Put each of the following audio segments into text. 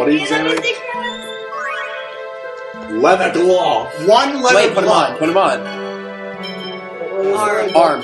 What are you examining? Leather glove. One leather Wait, put him on. Put him on. Arm. Arm.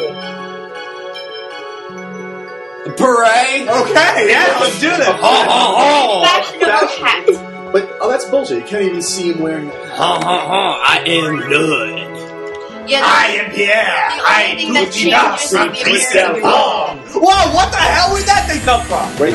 Beret. Okay, yeah, let's do this. Oh, oh, oh. Fashionable hat. But oh, that's bullshit. You can't even see him wearing. Ha ha ha! I am good. Yeah, I am Pierre. I only thing do that the changes nuts is from the Christian appearance. Palm. Whoa, what the hell? Where'd that thing come from? Right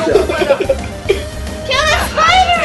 there. Kill the spider!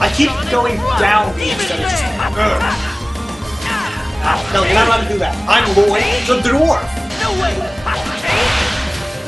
I keep going down instead of just. Ugh. Ah, No, you're not allowed to do that. I'm Lloyd the dwarf. No way!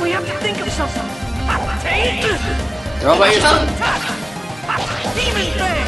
We have to think of something. They're all by yourself. Demon thing.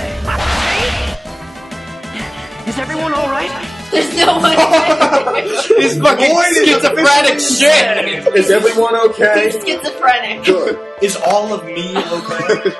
Is everyone all right? There's no one. These fucking Lloyd is schizophrenic officially shit. Is everyone okay? He's Schizophrenic. Good. Is all of me okay?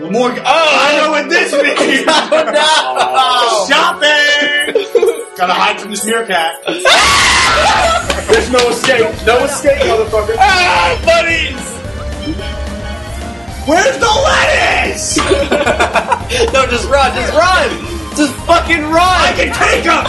More. Oh, I know what this means. Oh, Shopping. Gotta hide from this meerkat. There's no escape. No escape, motherfucker. Ah, buddies! Where's the lettuce? no, just run, just run! Just fucking run! I can take him.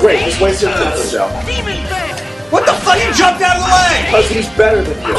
Great, just waste your time, Michelle. Demon thing. What the fuck? He jumped out of the way. Because he's better than you.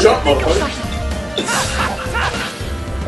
Jump, to think motherfucker. something.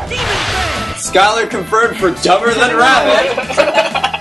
Demon thing. Scholar confirmed for dumber than rabbit.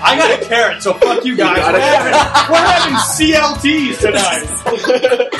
I got a carrot, so fuck you guys. got We're having, we're having CLTs tonight.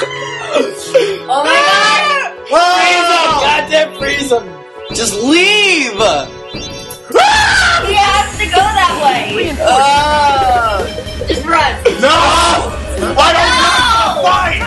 Oh my ah! God! Freeze him! Goddamn freeze him! Just leave! god! He has to go that way. Ah! Just run. No! I don't want to fight!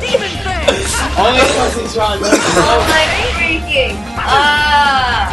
Demon thing. Only because he's trying to. Oh my freaking. Ah.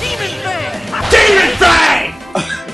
Demon thing. Demon thing!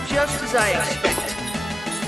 Just as I expected.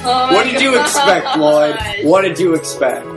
Oh What did you expect, Lloyd? What did you expect?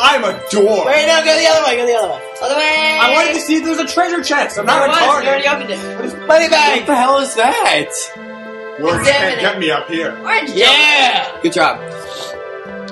I'm a door. Wait, no, go the other way. Go the other way. Other way. I wanted to see if there's a treasure chest. I'm not retarded. You already opened it. What is money bag? What the hell is that? Words can't it. get me up here. Orange yeah. Good job.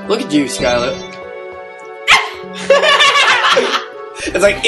Look at you, Schuyler. it's like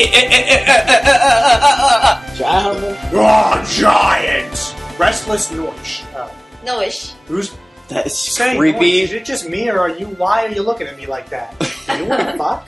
giant. Oh, giant. Restless Noishe. Oh. Noishe. Who's that's saying creepy. Is it just me, or are you? Why are you looking at me like that? You want to fuck?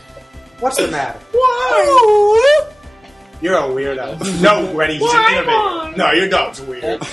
What's the matter? You're a weirdo. No, Reddy, he's an innovator. No, your dog's weird. Why?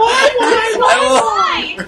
I Why? why?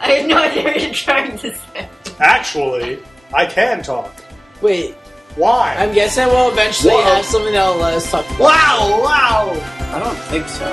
I have no idea what you're trying to say. Actually, I can talk. Wait, Why? I'm guessing we'll eventually Whoa. have something that'll let us talk about. wow, wow! I don't think so.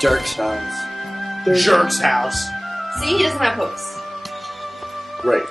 Dirk's house. Jerk's house. See, he doesn't have hooks. Right.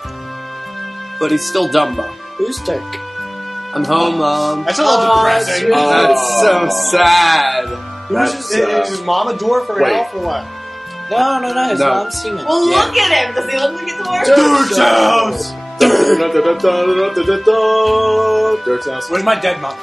But he's still Dumbo. Who's Dirk? I'm home, Mom. That's a little Oh, that's depressing. really- That's so sad. Who's That's, his, uh, is his mom a dwarf or an wait. elf or what? No, no, no. His No. mom's human. Well, Yeah. look at him. Does he look like a dwarf? Dirk's house! Dirt's house. Where's my dead mom?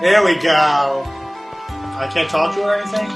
There we go. I can't talk to her or anything?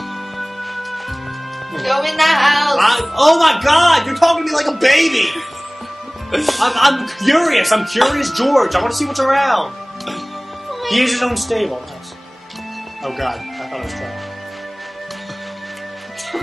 Go in the house. I, oh my god, you're talking to me like a baby! I'm, I'm curious, I'm curious George, I want to see what's around. He has his own stable. Nice. Oh god, I thought I was trying.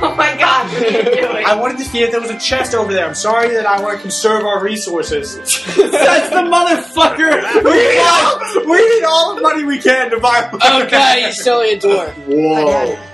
Oh my god, what are you doing? I wanted to see if there was a chest over there. I'm sorry that I want to conserve our resources. That's the motherfucker! we, need all, we need all the money we can to buy. Okay, he's totally a dwarf. Whoa.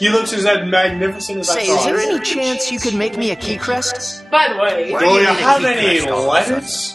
He looks as magnificent as I Say, thought. is there any chance you could make me a key crest? By the way, Do you have any lettuce?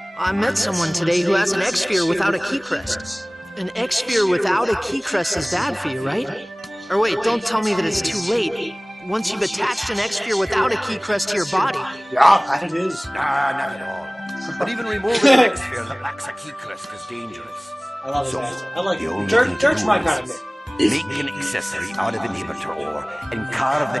I met someone today who has an Exsphere without a key crest. An Exsphere without a key crest is bad for you, right? Or wait, don't tell me that it's too late. Once you've attached an Exsphere without a key crest to your body. Yeah, that it is. Nah, not at all. But even removing an Exsphere that lacks a key crest is dangerous. I love his So, answer. I like the it. only Church, church my kind of thing. Make an accessory out of inhibitor ore and carve the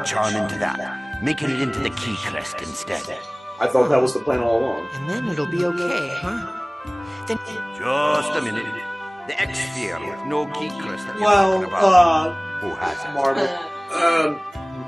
charm into that, making it into the key crest instead. I thought that was the plan all along. And then it'll be okay, huh? Then Just a minute. The X sphere with no key crest that you're Well, talking about. uh, Who has it? Marvel. Um,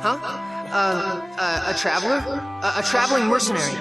Huh? Uh, uh, a traveler? A, a traveling mercenary.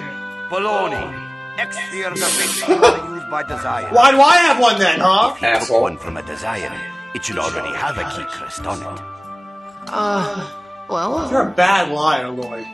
Baloney. Exspheres are basically used by Desian. Why do I have one then, huh? If you Asshole. one from a Desian, it should already have a key crest on it. Uh, well, You're a bad liar, Lloyd.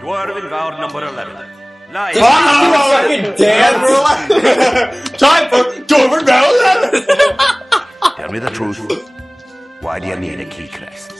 Dwarven vow number 11. Lies. Fucking damn Time for Dover Bell. Tell me the truth. Why do you need a key crest?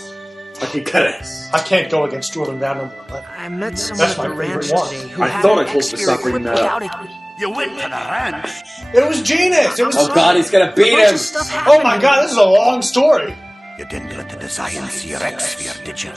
A key cuts. I can't go against Jordan Down number 11. I met someone That's at the my ranch favorite one. today who I had thought an I told you to Exsphere stop bringing that without up. a... You went to the ranch. It was genius. It was. Oh god, he's gonna beat A him. Oh my god, this is a long story. You didn't let the Desians see your Exsphere, did you?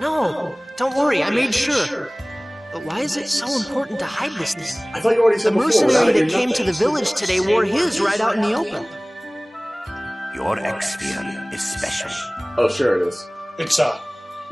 No, don't worry, I made sure. But why is it so important to hide this thing? I thought you already The said before. mercenary that came to the village today wore his right out in the open. Your Exsphere is special. Oh, sure it is. It's a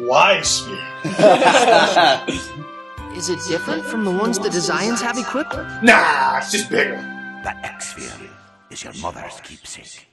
wise sphere. Is it different from the ones the Desians have equipped? Nah, it's just bigger. That Exsphere is your mother's keepsake.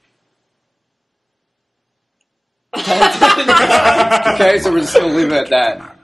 okay, so we're just gonna leave it at that.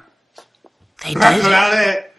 They That's did? about it.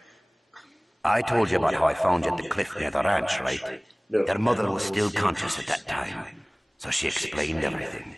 I told you about how I found you at the cliff near the ranch, right? No. Your mother was still conscious at that time, so she explained everything.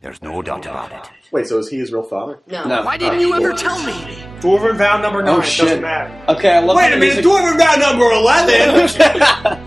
There's no doubt about it. Wait, so is he his real father? No. No. Why didn't you ever tell me? Dwarven vow number oh, nine. Oh it shit. Doesn't matter. Okay, I love Wait a minute, music- Dwarven vow number eleven.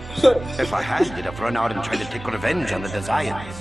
If I had, you'd have run out and tried to take revenge on the Desians.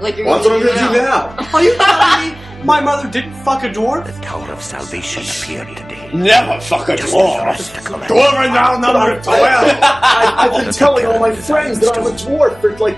Like you're Well, that's what I'm gonna gonna do do now. now. Are you telling me my mother didn't fuck a dwarf? The Tower of Salvation appeared today. Never fuck a Just for dwarf. us to. Dwarven vow number twelve. I, I've been telling all my friends that I'm a dwarf for like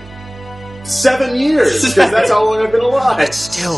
seven years because that's how long I've been alive. Still,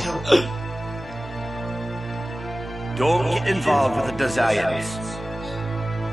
Don't get involved with the Desians.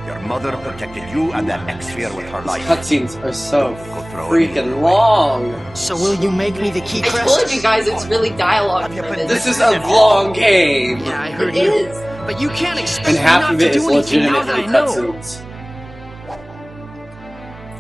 Your mother protected you and that Exsphere with her life. Cutscenes are so Go throw it freaking long. so will you make me the key I crest? told you guys it's really dialogue Have you driven. This is a long game, Yeah, I heard It you. is. But you can't expect and me half not of to it is do anything now that I legitimately know. cutscenes.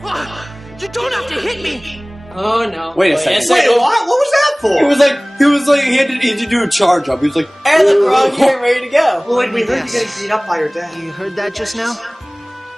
You don't have to hit me. Oh no. Wait a second. Wait, what? What was that for? He was like, he was like, he had to, he had to do a charge up. He was like, and the we're all getting ready to go. Lloyd, we heard Yes. you getting beat up by your dad. You heard that just now?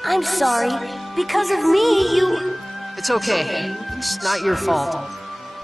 I'm sorry. Because of me, you. It's okay. It's not your fault.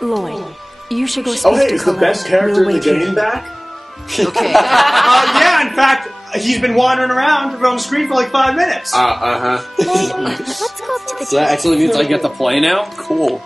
Lloyd, you should go speak Oh, hey, to is the best character We'll in the wait here. game back? Okay. Uh, yeah, in fact, he's been wandering around on the screen for like five minutes. Uh, uh huh. Lloyd, let's go up to the so that actually means I get to play now? Cool.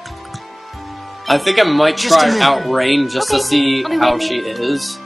I think I might Just try minute. out Raine just to see I'll how she is.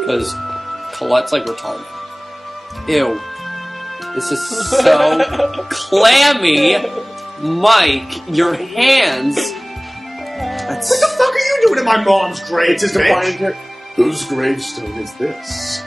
Because Colette's like retarded. Ew. This is so clammy. Mike, your hands. That's What the fuck are you doing in my mom's grave? It's his bitch? defining character. Whose gravestone is this?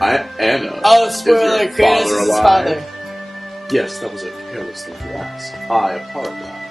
I Anna. Oh, is spoiler, your Kratos father is his alive? father. Yes, that was a careless thing to ask. I apologize.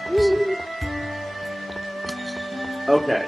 Okay,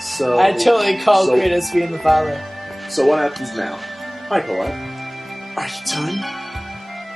so I totally called so, Kratos being the father. So what happens now? Hi, Colette. Are you done?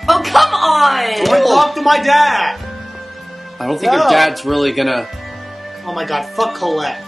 Oh come on! Don't talk to my dad. I don't think No. your dad's really gonna. Oh my god, fuck Colette.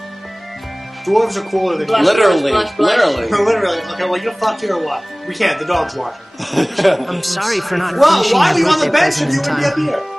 Dwarves are cooler than Blush. Literally, blush, blush. literally. Literally. Okay, well, you fucked her or what? We can't. The dog's watching. I'm sorry for not Well, finishing why your were you on the birthday bench if present you in would be up time. here?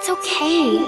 It's okay.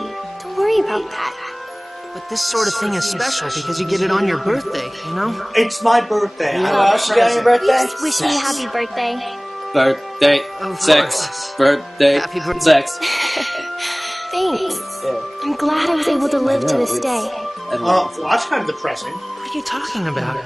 Don't worry about that. But this sort of thing is special because you get it on your birthday, you know? It's my birthday. You I know want how a she got on your birthday? Please wish me a happy birthday. Birthday, Of sex. course. Birthday, Happy birthday. sex. Thanks. I'm glad I was able to live to this day. Uh, well, that's kind of depressing. What are you talking about?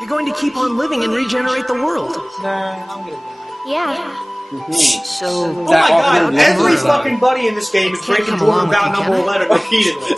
You're going to keep on living and regenerate the world. Nah, I'm gonna die. Yeah. Yeah. Mm-hmm. So, Oh my god, every fucking buddy in this game is Can't breaking come along Dwarven with Vow you, number can 11 repeatedly.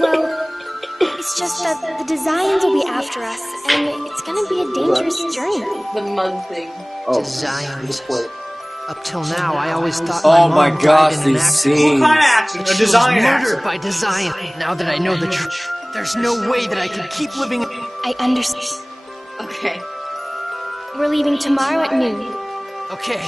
Well, it's just that the Desians will be after us, and it's gonna be a dangerous journey. The mud thing. Oh, Desians. up till now, I always thought Oh my my mom gosh, died in an these accident. what scenes. kind of accident? A She design murdered by Desian. Now that I know the truth, there's no way that I can keep living. I understand. Okay. We're leaving tomorrow at noon. Okay,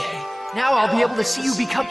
now I'll be able to see you become.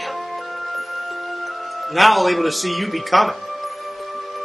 Now I'll be able to see you becoming.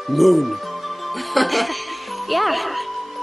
Moon. Yeah.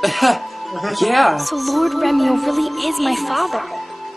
yeah. So Lord Remiel really is my father.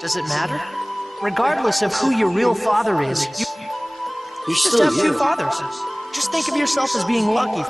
Does it matter? Regardless of who your real father is, you You're just still have two fathers. Just think of yourself as being lucky.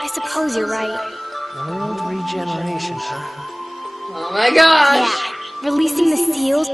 I suppose you're right. World regeneration, huh? Oh my gosh. Yeah. Releasing the seals.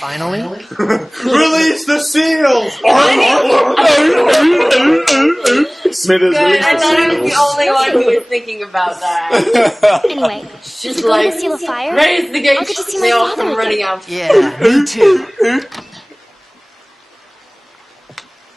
Finally? Release the seals! Smith is Good. I released thought I the was the seals. only one who was thinking about that. Anyway, Just should go to like the seal of fire? raise the gate. I'll get to see They my all father come again. running out. Yeah, me too.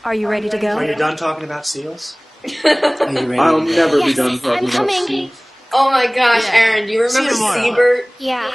Are you ready to go? Are you done talking about seals? Are you ready? I'll never be Yes, done I'm talking about coming. seals. Oh my gosh, Yeah. Aaron, do you remember tomorrow. Seabert? Yeah.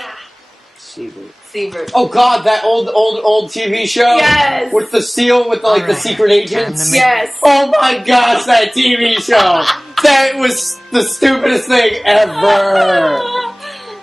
Seabert. Oh God, that old, old, old TV show. Yes. With the seal, with the, like the secret agents. Yes. Oh my gosh, that TV show! that was the stupidest thing ever.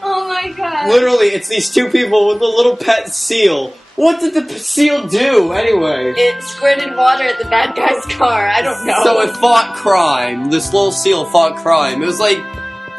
Oh my god. Literally, it's these two people with a little pet seal. What did the seal do anyway? It squirted water at the bad guy's car. I don't know. So it fought crime. This little seal fought crime. It was like,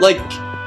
like,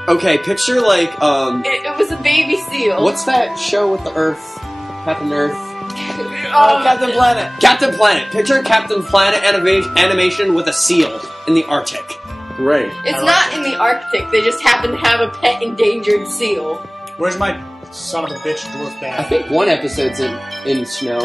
okay, picture like, um, It, it was a baby seal. what's that show with the Earth? Captain Earth? Oh, Captain Planet. Captain Planet. Picture Captain Planet anima- animation with a seal in the Arctic. Great. It's not in the Arctic. They just happen to have a pet endangered seal. Where's my son of a bitch dwarf I think one episode's in, in snow.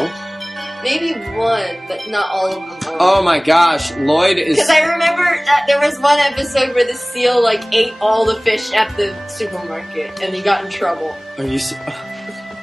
Maybe one, but not all of them. Oh my gosh, Lloyd is. Because I remember that there was one episode where the seal like ate all the fish at the supermarket, and he got in trouble. Are you?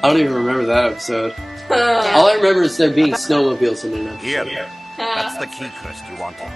I don't even remember that episode. Uh, All I remember is there being snowmobiles in an episode. Here, that's the key crest you wanted.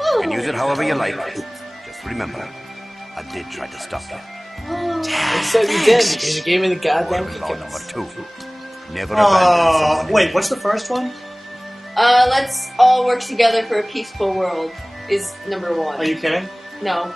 You can use it however you like. Just remember, I did try to stop you. Except you did because you gave me the goddamn Law number two. Never abandon Uh, someone. wait, what's the first one? uh, let's all work together for a peaceful world. Is number one. Are you kidding? no,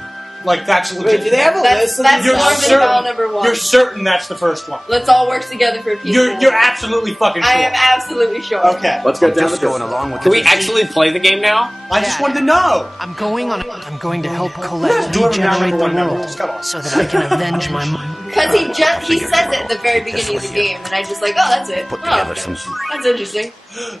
Like that's Wait, legit. do they have a that's list of that's these? You're Norman certain- Bell number one. You're certain that's the first one. Let's all work together for a peaceful. You're you're absolutely fucking sure. I am absolutely sure. Okay. Let's get I'm down just to going business. along with Can the we actually play the game now? I just wanted to know. I'm going on. I'm going to help Colette Do it now, regenerate number the one, number world one. Come on. so that I can avenge my mom. Because he just he says it at the very beginning of the game, and I just like, oh, that's it. Put Oh, some. that's interesting.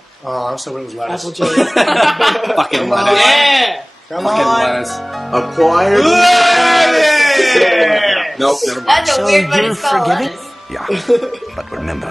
Oh, I was hoping it was lettuce. Applejack. Fucking lettuce. yeah! Come Fucking on. lettuce. Acquired. Hey! Nope, never mind. That's a So weird way you're to lettuce. Yeah, but remember,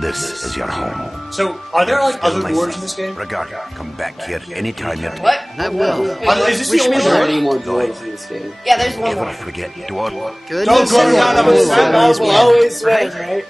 this is your home. So, are there like other my dwarves in this game? Regard, come back here anytime you What? I will. Are- is this Wish the me only Are there luck. any more dwarves in this game? Yeah, there's one Never more. forget, dwarf. Goodness go and down on the will side. always will always win, right?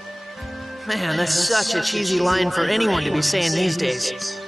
Man, that's such a cheesy line for anyone to be saying these days.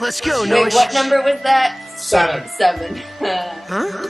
Let's go, Wait, Noah. what number was that? Seven. Seven. Huh?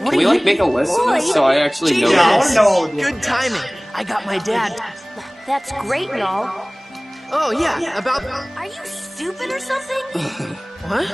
What Can we like make a list of this so I actually know? Yeah, I this? want to know all the dwarves. Good timing. I got my dad. That's great and all. Oh yeah, about Are you stupid or something? what?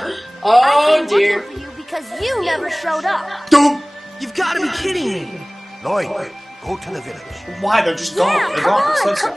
oh dear. for you because you never showed up. Dude! You've got to be kidding me. Lloyd, go to the village. Why? They're just gone. Yeah, They're come gone. on, It said.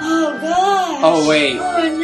Oh god. Oh wait, Oh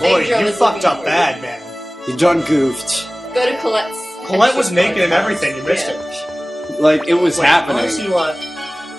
no. Lloyd, you is fucked up bad, man. you done goofed. Go to Colette's. Colette was naked and everything. You missed it. Like it was Wait, I happening.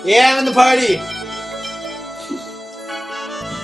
Wanna see what. Yeah, I'm in the party.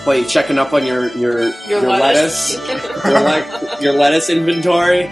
Wait, you checking up on your your Your, your lettuce, your like your lettuce inventory.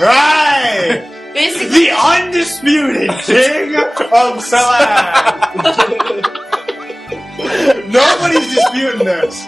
Right! Basically, the undisputed king of Salad! Nobody's disputing this.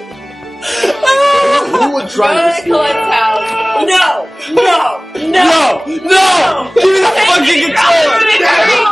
Who would drive this? to to house. No! No! No! No, no! Give me the fucking controller!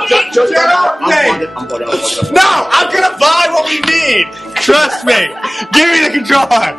Just, just, I'm Nate. bugging, I'm bugging, I'm bugging. No! I'm gonna buy what we need! Trust me! Give me the controller!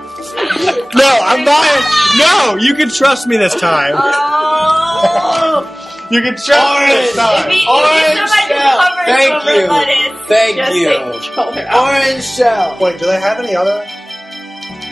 No, I'm buying. No, you can trust me this time. Oh! You can trust me this If time. you, if Orange you somebody shell. Thank over you. lettuce, Thank just you. controller. Orange shell. Wait, do they have any other?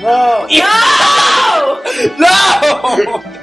No. No! No!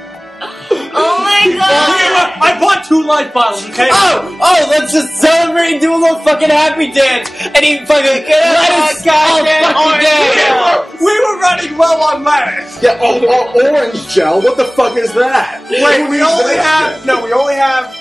Oh my you know god! I bought two light bottles, okay? Oh, oh, let's just celebrate and do a little fucking happy dance and eat fucking lettuce all fucking day. We were running low on lettuce. Yeah, oh, oh, orange gel. What the fuck is that? Wait, we only have no. We only have.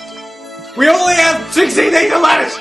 We only have sixteen things of lettuce.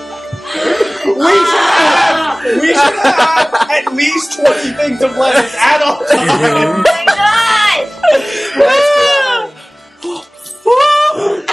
we should have. We should have at least twenty things of lettuce at all Oh times. my god!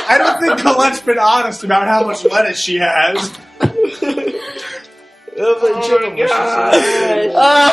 I don't think Colette's been honest about how much lettuce she has. Oh my god! Uh.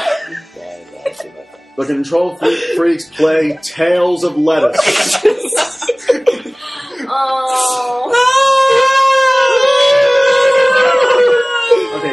The Control Freak Freaks play Tales of Lettuce. Oh.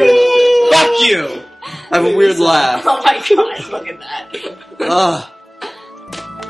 Okay, Fuck you! I have a weird laugh. Oh my god, look at that. Ugh.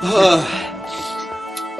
Ugh.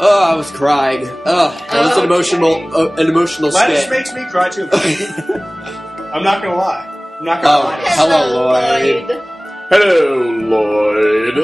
Oh, I was crying. Ugh, that was an emotional, uh, an emotional Lettuce skit. makes me cry too. I'm not gonna lie. I'm not gonna Oh. lie. Hello, Lloyd. Hello, Lloyd.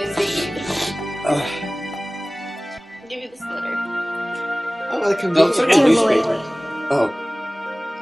Indeed. Ugh. Give you this letter. Oh, like That looks like a Dear newspaper. Lloyd, Oh,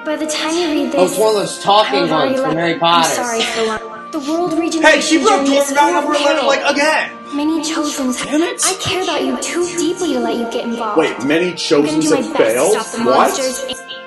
by the time you read this, oh, it's one of those talking I've ones from left- Harry I'm sorry for one. The world region. Hey, she broke Dormouse number eleven like again. Many chosens. Damn it. I care about you too deeply to let you get involved. Wait, many I'm chosens have failed? What? monsters.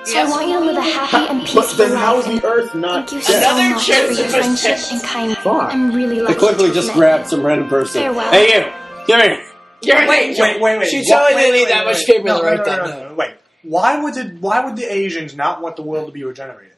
So I Yes. want you to live a happy and But peaceful then how life. is the Earth not Thank you so? Another much for your friendship and kindness. Fuck. I'm really I lucky. quickly just grabbed some random person. Farewell. Hey, you! Come here! You're Wait, wait, wait, wait. She totally didn't need that wait, much wait. paper to No, no, write no, that no, down. no, Wait, why would the why would the Asians not want the world to be regenerated?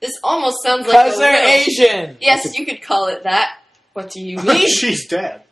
This almost sounds like Because a they're riddle. Asian. Yes, you could call it that. What do you mean? She's dead.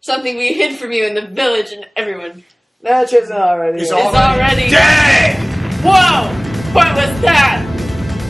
Something we hid from you in the village and everyone That's just already. He's here. all- is already Dead. Whoa! What was that?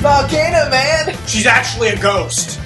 Volcano man. She's actually a ghost.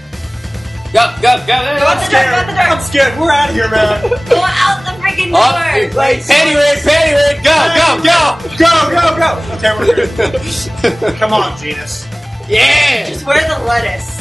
Go, go, go! Go out the door, go out the I'm scared. We're out of here, man. Go out the freaking Up, door! Like, panty raid, panty raid, go, go, go! Go, go, go. Okay, we're good. Come on, Genis. Yeah! Just wear the lettuce.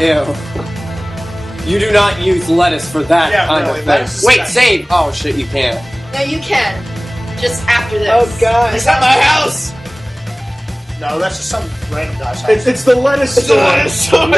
Ew. You do not use lettuce for that Yeah, kind really, of thing. Wait, save! Oh shit, you can't. No, you can. Just after this. oh god. Is that my house? No, that's just some random guy's house. It's, it's the lettuce It's a store. lettuce store.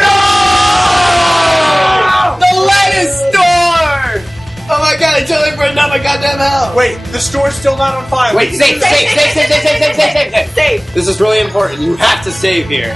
The lettuce store! Oh my god, I totally burned down my goddamn house. Wait, the store's still not on fire. Wait, save, save, save, save, save, save, save, save, save! Safe. This is really important. You have to save here.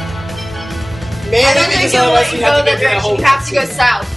Man, I don't think this it'll let you we have go to that the direction. You have to go south.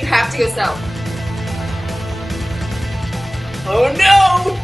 You have to go south. Oh no!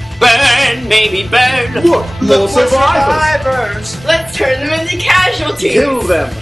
burn, baby, burn! Look, more survivors. Let's turn them into casualties. Kill them.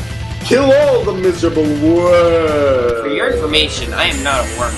Kill all the miserable For your information, I am not a worker.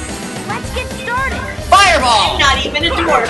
Let's get started. Fireball! I'm Not even a dwarf.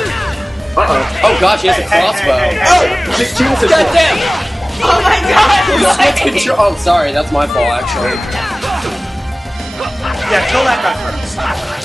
Uh-oh. Oh gosh, he has a Hey, hey, crossbow. hey, hey, Oh, hey. just Genis is God damn! Oh my god! Switch control. Oh, sorry, that's my fault actually. Yeah, kill that guy first.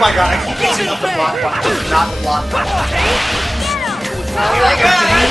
My god, I keep mixing up the block button, not the block button. Oh my god!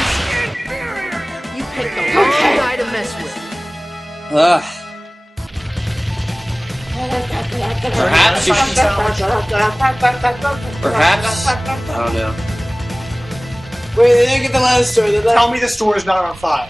You picked the wrong guy to mess with. Ugh. Perhaps you should. tell Perhaps. I don't know. Wait, they didn't get the lettuce store, did they? Tell me the store is not on fire.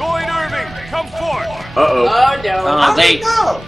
Lloyd Irving, come forth! Uh-oh. Oh no. Uh, How they. did know?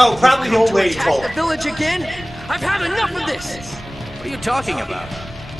Oh, probably the old lady told The village again? I've had enough of this. What are you talking about?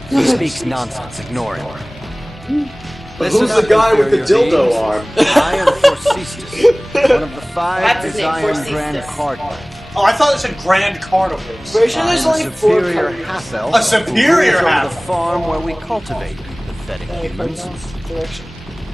He speaks nonsense. Ignore him. But who's the guy with the dildo arm? I am Forcystus, one of the five That's his Grand Forcystus. Cardinals. Oh, I thought it said Grand Carnivals. Pretty sure there's I'm only a superior half elf. A superior who half. the farm where we cultivate pathetic humans.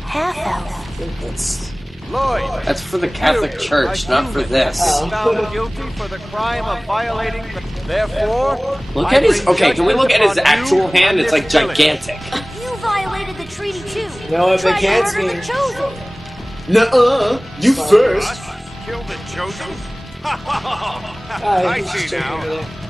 Half elf. Lloyd, That's for the Catholic Church, not for this. found guilty for the crime of violating. The, therefore, Look at his. Okay, can we look at his actual hand? It's like gigantic. You violated the treaty too. No, if they can't murder see. the chosen. Nuh-uh. You first. Kill the chosen? I see now.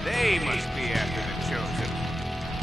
They must be after the chosen.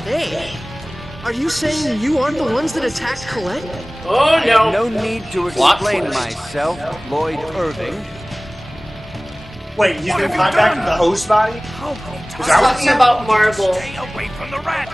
Hey, are you saying you aren't the ones that attacked Colette? Oh no. No need to explain myself, Lloyd Irving. Wait, he's been contacting the host body? Is that what Talking about marble. Stay away from the rat.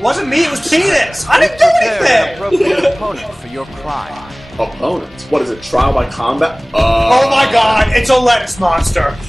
wasn't me. It was penis. I didn't do Prepare an anything. appropriate opponent for your crime. Opponents. What is it? Trial by combat? Uh, Oh my god, it's a lettuce monster.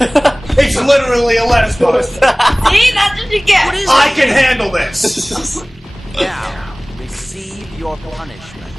it's literally a lettuce monster. See, that's what you get. I can handle this. Now, receive your punishment.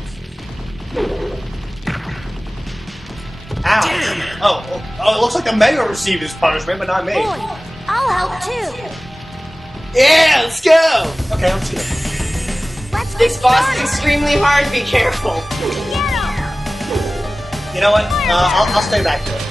Ow. Oh, oh, oh, it looks like the mayor received his punishment, but not me. Boy, I'll help too. Yeah, let's go. Okay, let's go. Let's This get boss is extremely hard. Be careful. You know what? Uh, I'll, I'll stay back there.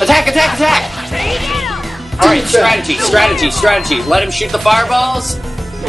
Attack! Attack! Attack! All right, strategy, strategy, strategy. Let him shoot the fireballs.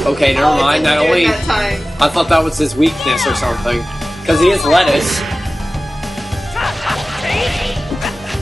Okay, never Oh, mind. it's Not during only that time. I thought that was his weakness or something, because he is lettuce.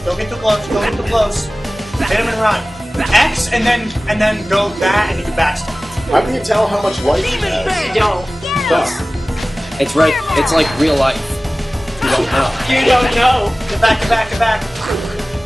Don't get too close. Don't get too close. Hit him and run. X and then and then go that and you can backstab. How can you tell how much life he has? You don't. Yes. It's right. It's like real life. You don't know. You don't know. Get back, get back, get back.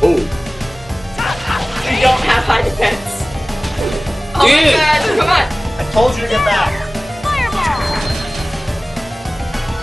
Oh, You don't have high defense. Oh Dude. my god! Come on. I told you to get back.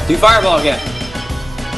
Do fireball again.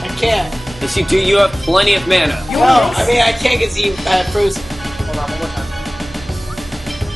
I can't. Yes, you do. You have plenty of mana. No, I mean I can't because he uh, frozen. Hold on, one more time.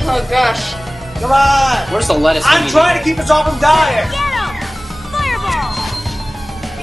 Oh gosh. Come on. Where's the lettuce? I'm trying to keep us all from dying.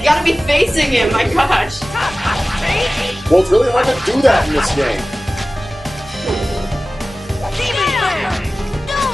You gotta be facing him. My gosh. well, it's really hard to do that in this game.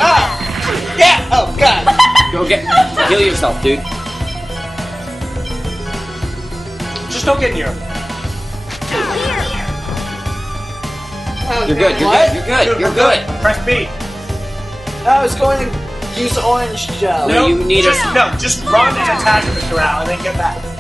Ah! Yeah! Oh god! need? Go get. Heal yourself, dude. Just don't get near him. Oh, You're good. You're What? good. You're good. You're good. Press B. I was going to use orange gel. No, you need just, a- No, just run and attack him, Mr. Al, and then get back.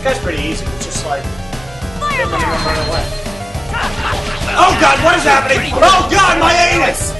This guy's pretty easy. It's just like hit him run away. Oh god, what is happening? Oh god, my anus!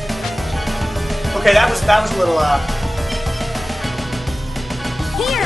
Okay, that was that was a little uh Here.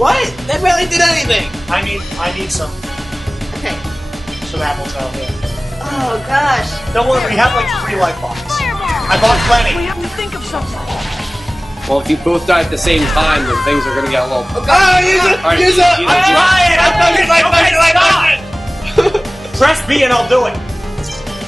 What? That barely did anything. I need I need some Okay. some apple gel here. Oh gosh. Don't worry, we have like three life bars. I bought plenty. Well, if you both die at the same time, then things are gonna get a little. Oh god. use it! All right, use it! I'm you- trying! I'm fucking like fucking like fucking! Press B and I'll do it.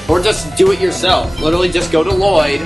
Or just do it yourself. Literally, just go to Lloyd,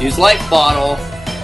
use life bottle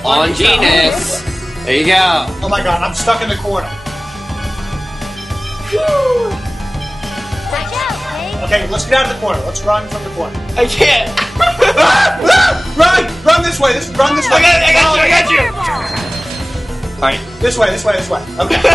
on Genis. There you go. Oh my god, I'm stuck in the corner. Watch out, Pig. Okay, let's get out of the corner. Let's run from the corner. I can't! run! Run this way. This run this way. I got, I got you! I got you! All right. This way. This way. This way. Okay.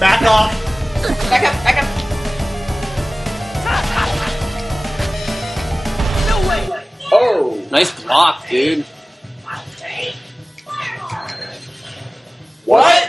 Back off. Back up. Back up. Oh, Nice block, dude. What?